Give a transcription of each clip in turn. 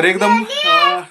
तर एकदम अं,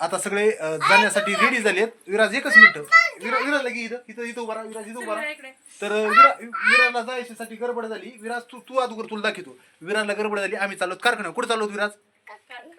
आता सगळे अं, जाण्यासाठी रेडी झालेत. विराज एकच मिनिट. विरा विराजला की इथं. इथं इथं उभा राहा, विराज इथं उभा राहा. तर अं, विरा विराजला जायच्यासाठी गडबड झाली. विराज तू तू अगोदर तुला दाखवतो. विराजला गडबड झाली. आम्ही चाललो कारखान्यावर. कुठे चाललो विराज?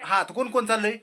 हा तर कोण कोण चाललंय?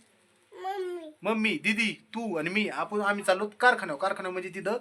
मम्मी. दीदी तू आणि मी. आपण आम्ही चाललो कारखान्यावर. कारखान्यावर म्हणजे तिथं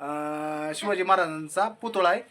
अं, शिवाजी महाराजांचा पुतळा आहे.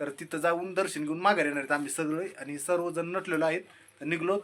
तर तिथं जाऊन दर्शन घेऊन माघार येणार आहेत आम्ही सगळे. आणि सर्वजण नटलेलो आहेत. तर निघलो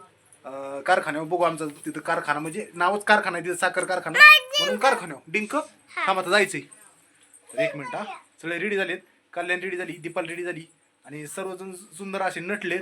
अं, कारखान्यावर बघू आमचं तिथं कारखाना म्हणजे नावच कारखाना आहे तिथं साखर कारखाना. म्हणून कारखान्यावर. डिंक? थांब आता जायचंय. तर एक मिनिट हा. सगळे रेडी झालेत. कल्याण रेडी झाली दीपाल रेडी झाली. आणि सर्वजण सुंदर असे नटलेत.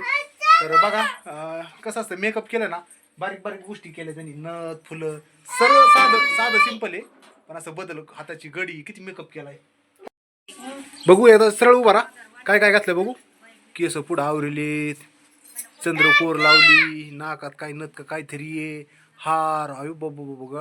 तर बघा अं, कसं असतं मेकअप केलं ना बारीक बारीक गोष्टी केल्या त्यांनी. नथ फुलं सर्व साधं साधं सिंपल आहे. पण असं बदल हाताची गडी किती मेकअप केलाय. बघू एकदा सरळ उभा राहा. काय काय घातलं बघू. केस पुढं आवरलेत. चंद्रकोर लावली नाकात काय नत का काहीतरी आहे हार अयो बाबू बाबू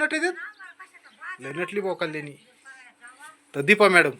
लय नटली बा कल्याणी तर दीपा मॅडम.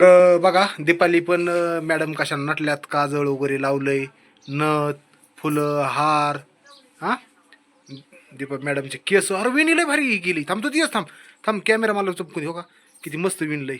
तर बघा दीपाली पण मॅडम कशा नटल्यात? काजळ वगैरे लावलंय. नथ फुलं हार. हा? दीपा मॅडमचे केस. अरे विणी लय भारी गेली. थांब तू दिवस थांब. थांब कॅमेरा मला चपकून दे हो का? किती मस्त विणलंय.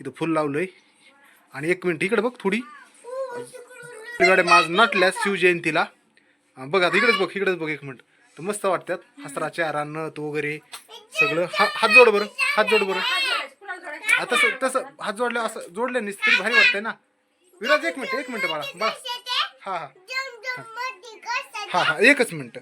इथं फुल लावलंय. आणि एक मिनिट इकडे बघ थोडी. गाड्या माझ नटल्यास शिवजयंतीला. बघा बघ आता इकडेच बघ इकडेच बघ एक मिनिट. तर मस्त वाटतात हसरा चेहरा नथ वगैरे सगळं. हा हात जोड बरं हात जोड बरं. तसं तसं हात जोडलं असं जोडल्याने तरी भारी वाटतंय ना. विराज एक मिनिट एक मिनिट बाळा बाळा. हा हा. हा हा एकच मिनिट.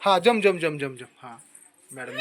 हा जम जम जम जम जम. हा मॅडम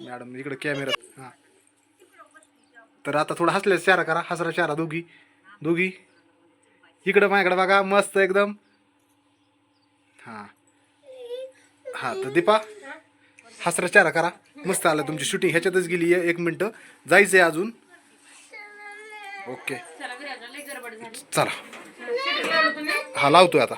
मॅडम इकडे कॅमेरा हा. तर आता थोडा हसल्या चारा करा. हसरा चारा दोघी. दोघी. इकडं माझ्याकडं बघा मस्त एकदम. हा. हा तर दीपा हसरा चारा करा. मस्त आलं तुमची शूटिंग ह्याच्यातच गेली आहे. एक मिनटं. जायचंय अजून. ओके चला. हा लावतोय आता.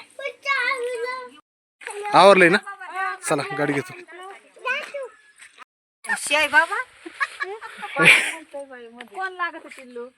आवरलंय ना? चला गाडी घेतो. बाबा. कोण लागत पिल्लू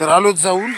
तर आलो जाऊन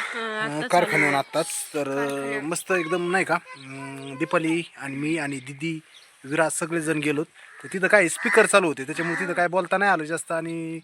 कारखान्यावर आत्ताच तर मस्त एकदम नाही का? दीपाली आणि मी आणि दिदी विराज सगळेजण गेलोत. तर तिथं काय स्पीकर चालू होते. त्याच्यामुळे तिथं काय बोलता नाही आलं जास्त आणि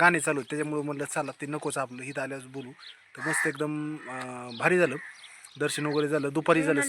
गाणे चालू होते. त्याच्यामुळे म्हणलं चला ते नकोच आपलं इथं आल्यावर बोलू. तर मस्त एकदम भारी झालं. दर्शन वगैरे झालं दुपारी झालं.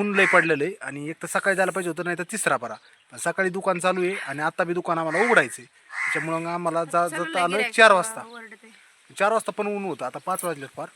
ऊन लय पडलेलं आहे आणि एक तर सकाळी जायला पाहिजे होतं नाही तर तिसरा पारा. पण सकाळी दुकान चालू आहे आणि आता बी दुकान आम्हाला उघडायचं आहे त्याच्यामुळं आम्हाला जा जाता आलं चार वाजता. चार वाजता पण ऊन होतं. आता पाच वाजले फार.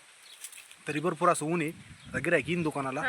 तरी भरपूर असं ऊन आहे. आता गिरायक येईन दुकानाला.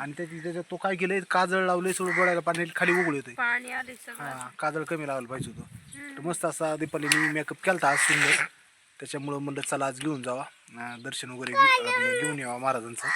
आणि त्याची त्याच्यात तो काय केलंय? काजळ लावलंय सगळं डोळ्याला पाणी खाली उघड येतोय. पाणी आले सगळं. हा काजळ कमी लावायला पाहिजे होतं. तर मस्त असा दीपालीने मेकअप केला आज सुंदर. त्याच्यामुळं म्हणलं चला आज घेऊन जावा. अं, दर्शन वगैरे आपलं घेऊन यावा महाराजांचं.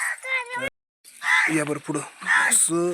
तर या बरं पुढं. असं.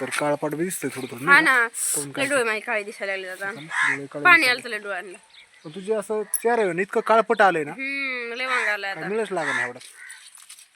तर काळपाट बी दिसतंय थोडं थोडं हा नाही ना. का? काहून लय काय? डोळे माझे काळे दिसायला लागले आता. डोळे काळे पाणी आलं डोळ्यांना. पण तुझे असं चेहऱ्यावर इतकं काळपट आलंय ना. हम्म लय वांग काय आता. मिळच लागेल एवढा.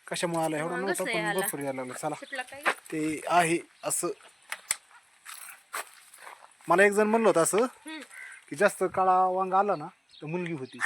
कशामुळे आला एवढा नव्हता पण आला? भरपूर यायला लागला. चला. सुटला काय? ते आहे असं. मला एक जण म्हणलं होतं असं हम्म. की जास्त काळा वांग आला ना तर मुलगी होती.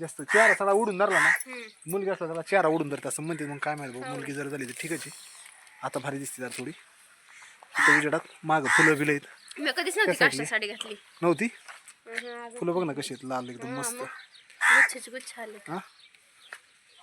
जास्त चेहरा सगळा उडून धरला ना हम्म. मुलगी असला त्याला चेहरा उडून धरत. असं म्हणते मग काय माहिती भाऊ मुलगी जर झाली तर ठीकच आहे. आता भारी दिसते जरा थोडी. इथं उजेडात मागं फुलं बिलं आहेत. मी कधीच नव्हती त्या काष्टा साडी घातली. नव्हती? गुच्छाचे फुलं बघ ना कशी आहेत लाल एकदम मस्त. गुच्छ आले हा?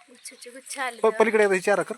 गुच्छाचे गुच्छ आले प- पलीकडे एकदा विचारा कर.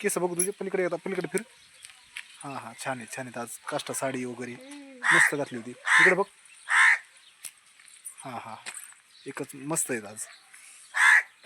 केस बघ तुझे. पलीकडे एकदा पलीकडे फिर. हां हां छान आहे छान आहेत. आज काष्टा साडी वगैरे मस्त घातली होती. इकडे बघ. हां हां. एकच मस्त आहेत आज.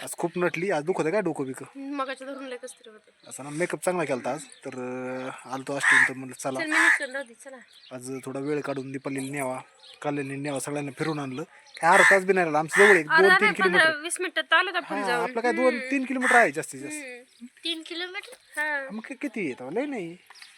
आज खूप नटली आज दुखत आहे काय डोकं बिकं? मगाच्या धरून लय कसं तरी होतं. असं ना मेकअप चांगला केला आज तर अं, आलतो असतो तर म्हणलं चला. चल मी निघतो राहू दे चला. आज थोडा वेळ काढून दीपालीला न्यावा काल्याने न्यावा सगळ्यांना फिरून आणलं. काय अर्धा तास बी नाही आमचं जवळ एक दोन तीन किलोमीटर. पंधरा वीस मिनिटात आलो हा आपलं काय दोन तीन किलोमीटर आहे जास्तीत जास्त. तीन किलोमीटर? हा. मग काय किती येतं लय नाही.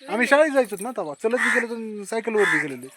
आम्ही शाळेत जायचो ना तेव्हा. चलत बी गेलो तर सायकलवर बी गेलेलो.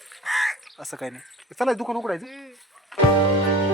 असं काही नाही. चला दुकान उघडायचं. हम्म.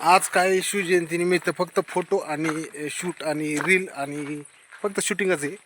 आज काय शिवजयंतीनिमित्त फक्त फोटो आणि शूट आणि रील आणि फक्त शूटिंगच आहे.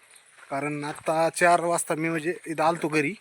कारण आत्ता चार वाजता मी म्हणजे इथं आलतो घरी.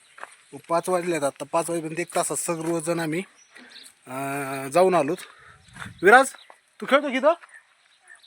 पाच वाजल्यात आता. पाच वाजेपर्यंत एक तासात सर्वजण आम्ही जाऊन आलोत. विराज तू खेळतो की इथं?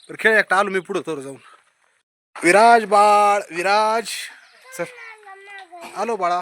तर खेळ एकटा. आलो मी पुढं तर जाऊन. विराज बाळ विराज. चल. आलो बाळा.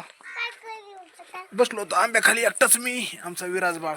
बसलो होतो. आंब्याखाली एकटाच मी आमचा विराज बाळ.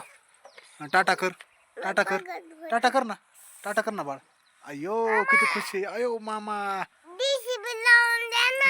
टाटा कर. टाटा कर. टाटा कर ना. टाटा कर ना बाळ. अयो किती खुश आहे. अयो मामा.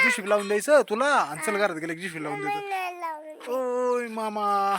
जिशीप लावून द्यायचं तुला? आणि चल घरात गेलं जिशीप लावून द्यायचं ओय मामा.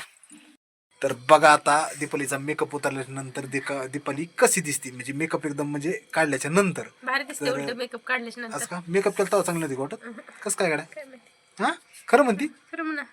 तर बघा आता दीपालीचा मेकअप उतरल्याच्या नंतर दीपाली कशी दिसते? म्हणजे मेकअप एकदम म्हणजे काढल्याच्या नंतर. भारी दिसते तर- उलट मेकअप काढल्याच्या नंतर. असं का? मेकअप केला तेव्हा चांगलं होती वाटत? कसं काय माहिती हा? खरं म्हणती? खरं म्हणा.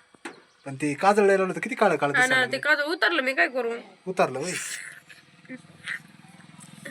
पण ते काजळ लावलं तर किती काळ काळ हा ना ते का उतरलं मी काय करू? उतरलं वय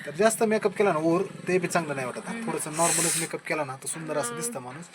तर जास्त मेकअप केला ना ओर ते बी चांगलं नाही वाटत. थोडंसं नॉर्मलच मेकअप केला ना तर सुंदर असं दिसतं माणूस.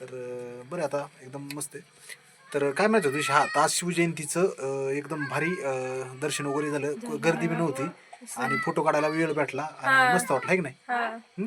तर बरं आता एकदम मस्त आहे. तर काय माहिती होतं हा आज शिवजयंतीचं एकदम भारी दर्शन वगैरे झालं. गर्दी बी नव्हती. आणि फोटो काढायला वेळ भेटला आणि मस्त वाटलं आहे की नाही?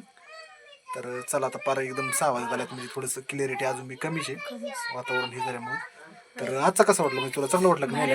तर चला आता पार एकदम सहा वाजत आल्यात म्हणजे थोडंसं क्लिअरिटी अजून मी कमीच आहे. वातावरण हे झाल्यामुळे. तर आजचा कसं वाटलं? म्हणजे तुला चांगलं वाटलं का नाही?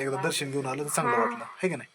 एकदा दर्शन घेऊन आलं तर चांगलं वाटलं. आहे का नाही?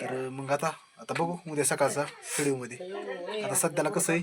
तर मग आता आता बघू उद्या सकाळचा व्हिडिओमध्ये आता सध्याला कसं आहे?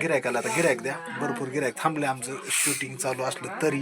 गिरायकाला आता गिरायक द्या. भरपूर गिरायक थांबले आमचं. शूटिंग चालू असलं तरी.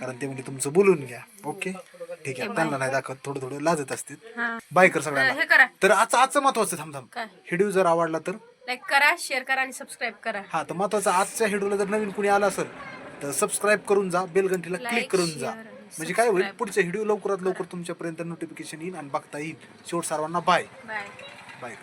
कारण ते म्हणजे तुमचं बोलून घ्या. ओके ठीक आहे. त्यांना नाही दाखवत. थोडं थोडं लाजत असतील. बाय कर सगळ्यांना. तर आजचं आजचं महत्वाचं थांब थांब. व्हिडिओ जर आवडला तर? लाईक करा शेअर करा आणि सबस्क्राईब करा. हा तर महत्वाचं आजच्या व्हिडिओला जर नवीन कोणी आला असेल तर सबस्क्राईब करून जा. बेल घंटीला क्लिक करून जा. म्हणजे काय होईल? Subscribe. व्हिडिओ लवकरात लवकर तुमच्यापर्यंत नोटिफिकेशन येईल आणि बघता येईल. शेवट सर्वांना बाय बाय बाय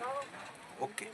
ओके